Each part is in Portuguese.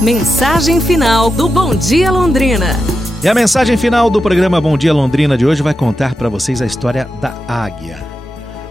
Mensagem final do Bom Dia Londrina. E a mensagem final do programa Bom Dia Londrina de hoje vai contar para vocês a história da águia.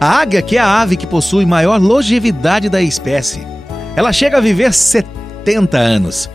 A águia, que é a ave que possui maior longevidade da espécie. Ela chega a viver 70 anos.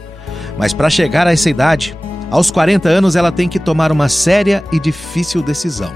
Mas para chegar a essa idade, aos 40 anos ela tem que tomar uma séria e difícil decisão.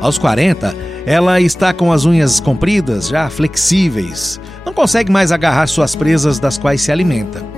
Aos 40, ela está com as unhas compridas, já flexíveis, não consegue mais agarrar suas presas das quais se alimenta.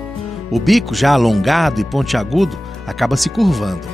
O bico, já alongado e pontiagudo, acaba se curvando.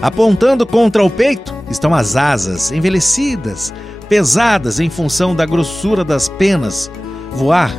Apontando contra o peito estão as asas, envelhecidas, pesadas em função da grossura das penas. Voar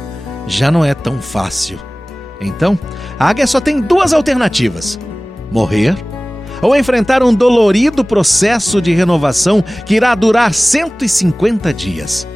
já não é tão fácil. Então, a águia só tem duas alternativas: morrer ou enfrentar um dolorido processo de renovação que irá durar 150 dias.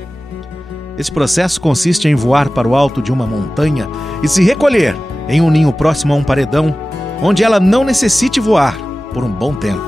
Esse processo consiste em voar para o alto de uma montanha e se recolher em um ninho próximo a um paredão, onde ela não necessite voar por um bom tempo.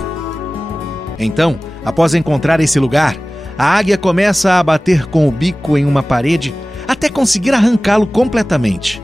Então, após encontrar esse lugar, a águia começa a bater com o bico em uma parede até conseguir arrancá-lo completamente.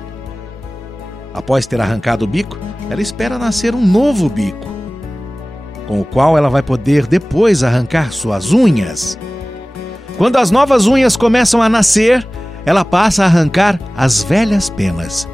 Após ter arrancado o bico, ela espera nascer um novo bico, com o qual ela vai poder depois arrancar suas unhas. Quando as novas unhas começam a nascer, ela passa a arrancar as velhas penas.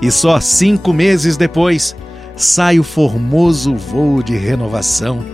E só cinco meses depois sai o formoso voo de renovação.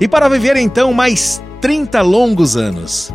E para viver então mais 30 longos anos.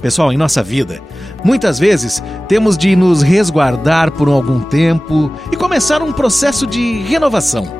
Pessoal, em nossa vida, muitas vezes temos de nos resguardar por algum tempo e começar um processo de renovação.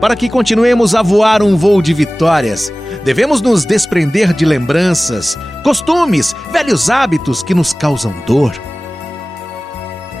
Para que continuemos a voar um voo de vitórias, devemos nos desprender de lembranças, costumes, velhos hábitos que nos causam dor.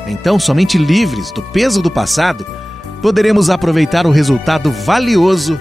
Então, somente livres do peso do passado, poderemos aproveitar o resultado valioso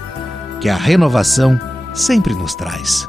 que a renovação sempre nos traz.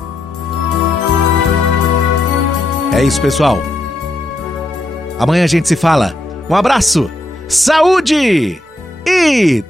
É isso, pessoal. Amanhã a gente se fala. Um abraço, saúde e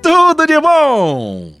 tudo de bom!